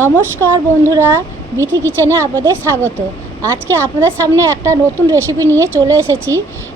নমস্কার বন্ধুরা, বিথি কিচেনে আপনাদের স্বাগত। আজকে আপনাদের সামনে একটা নতুন রেসিপি নিয়ে চলে এসেছি।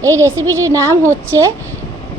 এই রেসিপিটির নাম হচ্ছে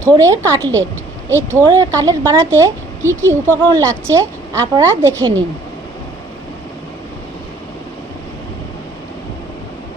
থোড়ের কাটলেট। এই থোড়ের কাটলেট বানাতে কি কি উপকরণ লাগছে আপনারা দেখে নিন।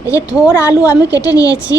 এই যে থোর, আলু আমি কেটে নিয়েছি।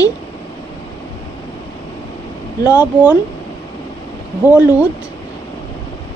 লবণ, হলুদ,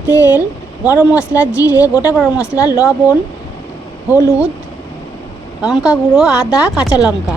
তেল গরম মশলা, জিরে, গোটা গরম মশলা, লবণ, হলুদ, লঙ্কা গুঁড়ো, আদা, কাঁচা লঙ্কা,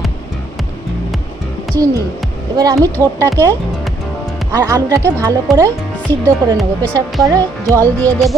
চিনি। এবার আমি থোরটাকে আর আলুটাকে ভালো করে সিদ্ধ করে নেব। প্রেশার কুকারে জল দিয়ে দেব।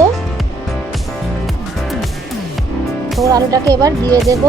থোর আলুটাকে এবার দিয়ে দেব।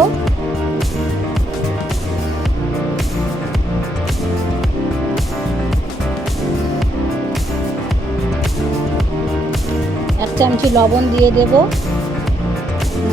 চামচি লবণ দিয়ে দেব।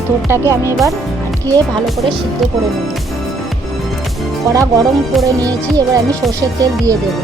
থোরটাকে আমি এবার আটকিয়ে ভালো করে সিদ্ধ করে নেব। কড়া গরম করে নিয়েছি, এবার আমি সর্ষের তেল দিয়ে দেব।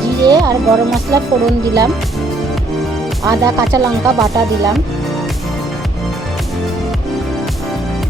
জিরে আর গরম মশলা ফোড়ন দিলাম। আদা, কাঁচা লঙ্কা বাটা দিলাম।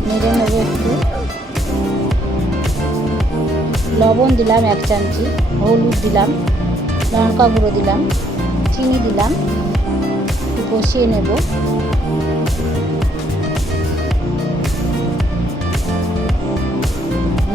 নেড়ে নেব একটু। লবণ দিলাম এক চামচি, হলুদ দিলাম। লঙ্কা গুঁড়ো দিলাম, চিনি দিলাম কষিয়ে নেব।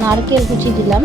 নারকেল কুচি দিলাম।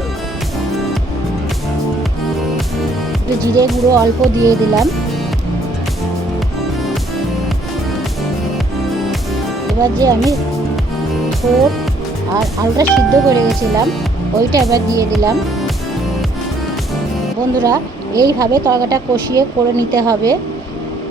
একটু জিরে গুঁড়ো অল্প দিয়ে দিলাম। এবার যে আমি ঠোঁট আর আলুটা সিদ্ধ করে গেছিলাম ওইটা এবার দিয়ে দিলাম। বন্ধুরা এইভাবে তরকাটা কষিয়ে করে নিতে হবে।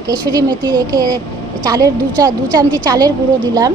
কেশরি মেথি রেখে চালের দু চা, দু চামচি চালের গুঁড়ো দিলাম।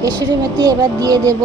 কেশরি মেথি এবার দিয়ে দেব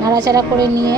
নাড়াচাড়া করে নিয়ে।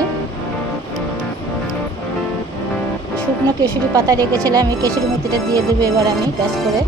শুকনো কেশরি পাতা রেখেছিলাম, এই কেশরি মেথিটা দিয়ে দেবো এবার আমি গ্যাস করে।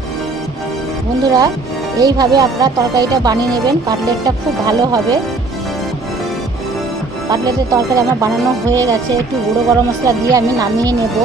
বন্ধুরা, এইভাবে আপনারা তরকারিটা বানিয়ে নেবেন, কাটলেটটা খুব ভালো হবে। কাটলেটের তরকারি আমার বানানো হয়ে গেছে, একটু গুঁড়ো গরম মশলা দিয়ে আমি নামিয়ে নেব।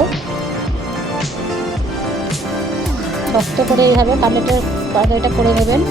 শক্ত করে এইভাবে কাটলেটের তরকারিটা করে নেবেন।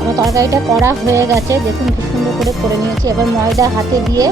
আমার তরকারিটা করা হয়ে গেছে, দেখুন খুব সুন্দর করে করে নিয়েছি। এবার ময়দা হাতে দিয়ে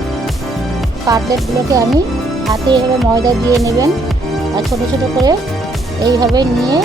কাটলেটগুলোকে আমি হাতে এইভাবে ময়দা দিয়ে নেবেন আর ছোটো ছোটো করে এইভাবে নিয়ে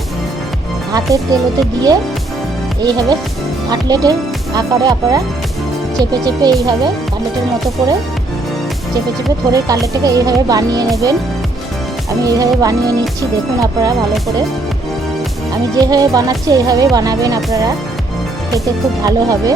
হাতের তেলোতে দিয়ে এইভাবে কাটলেটের আকারে আপনারা চেপে চেপে এইভাবে কাটলেটের মতো করে চেপে চেপে থোড়ের কাটলেটটাকে এইভাবে বানিয়ে নেবেন। আমি এইভাবে বানিয়ে নিচ্ছি, দেখুন আপনারা ভালো করে। আমি যেভাবে বানাচ্ছি, এইভাবে বানাবেন আপনারা। খেতে খুব ভালো হবে।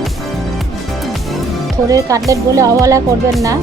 থোড়ের কাটলেট বলে অবহেলা করবেন না।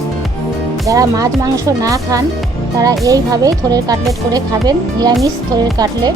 যারা মাছ, মাংস না খান, তারা এইভাবেই থোড়ের কাটলেট করে খাবেন। নিরামিষ থোড়ের কাটলেট।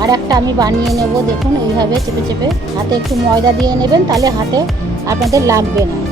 আর একটা আমি বানিয়ে নেব, দেখুন এইভাবে চেপে চেপে। হাতে একটু ময়দা দিয়ে নেবেন, তাহলে হাতে আপনাদের লাগবে না।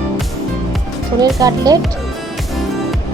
থোড়ের কাটলেট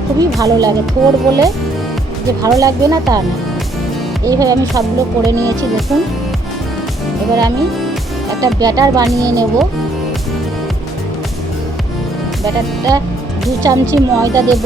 খুবই ভালো লাগে থোর বলে যে ভালো লাগবে না তা না। এইভাবে আমি সবগুলো করে নিয়েছি, দেখুন। এবার আমি একটা ব্যাটার বানিয়ে নেব। ব্যাটারটা দু চামচি ময়দা দেব।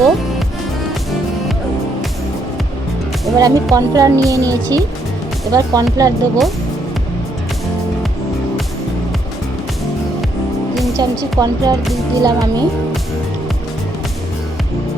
এবার আমি কর্নফ্লাওয়ার নিয়ে নিয়েছি। এবার কর্নফ্লাওয়ার দেবো। চামচি কর্নফ্লাওয়ার দিলাম আমি।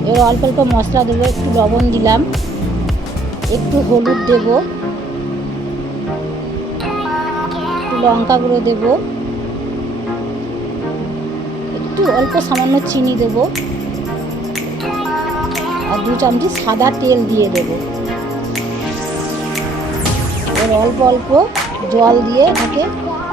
এবার অল্প অল্প মশলা দেবো, একটু লবণ দিলাম, একটু হলুদ দেব, একটু লঙ্কা গুঁড়ো দেব, একটু অল্প সামান্য চিনি দেব, আর দু চামচি সাদা তেল দিয়ে দেব। এবার অল্প অল্প জল দিয়ে এটাকে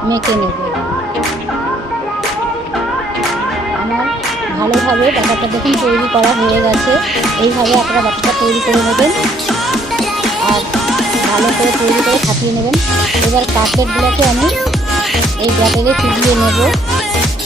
মেখে নেব। ভালোভাবে ব্যাপারটা দেখুন তৈরি করা হয়ে গেছে। এইভাবে আপনারা ব্যাপারটা তৈরি করে নেবেন। আর ভালো করে তৈরি করে ফাটিয়ে নেবেন। এবার কাটলেটগুলোকে আমি এই ব্যাটারে চুবিয়ে নেব।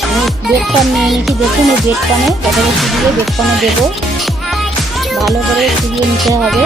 আমি বেড পান নিয়ে নিয়েছি দেখুন, এই বেড পানে ব্যাটারে চুবিয়ে বেড পানে দেবো। ভালো করে চুবিয়ে নিতে হবে।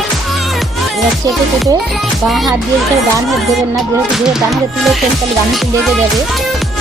এবার চেপে চেপে বাঁ হাত দিয়ে করে ডান হাত দেবেন না, যেহেতু যেহেতু ডান হাতে তুলেছেন তাহলে ডান হাতে লেগে যাবে।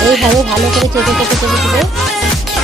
এইভাবে ভালো করে চেপে চেপে চেপে চেপে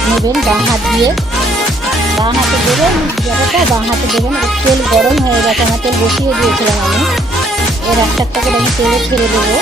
নেবেন, বাঁ হাত দিয়ে। বাঁ হাতে দেবেন ব্যাটারটা বাঁ হাতে দেবেন। তেল গরম হয়ে গেছে, আমার তেল বসিয়ে দিয়েছিলাম আমি। এর একটা একটা করে আমি তেলে ছেড়ে দেবো।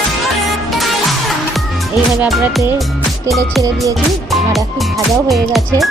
এইভাবে আমরা তে- তেলে ছেড়ে দিয়েছি। আমার একটু ভাজাও হয়ে গেছে।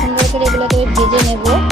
সুন্দর করে এগুলোকে ভেজে নেব।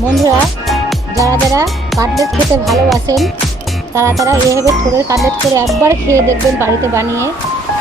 বন্ধুরা, যারা যারা কাটলেট খেতে ভালোবাসেন, তারা তারা এইভাবে থোড়ের কাটলেট করে একবার খেয়ে দেখবেন বাড়িতে বানিয়ে।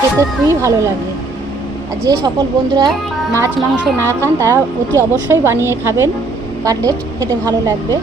খেতে খুবই ভালো লাগে। আর যে সকল বন্ধুরা মাছ, মাংস না খান, তারা অতি অবশ্যই বানিয়ে খাবেন। কাটলেট খেতে ভালো লাগবে।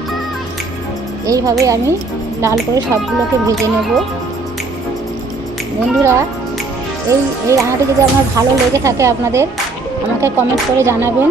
এইভাবে আমি লাল করে সবগুলোকে ভেজে নেব। বন্ধুরা, এই এই রান্নাটি যদি আমার ভালো লেগে থাকে আপনাদের, আমাকে কমেন্ট করে জানাবেন।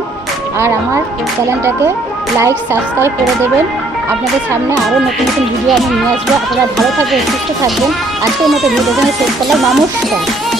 আর আমার চ্যানেলটাকে লাইক সাবস্ক্রাইব করে দেবেন। আপনাদের সামনে আরও নতুন নতুন ভিডিও আমি নিয়ে আসব। আপনারা ভালো থাকবেন, সুস্থ থাকবেন। আজকের মতো ভিডিও শেষ করলাম। নমস্কার।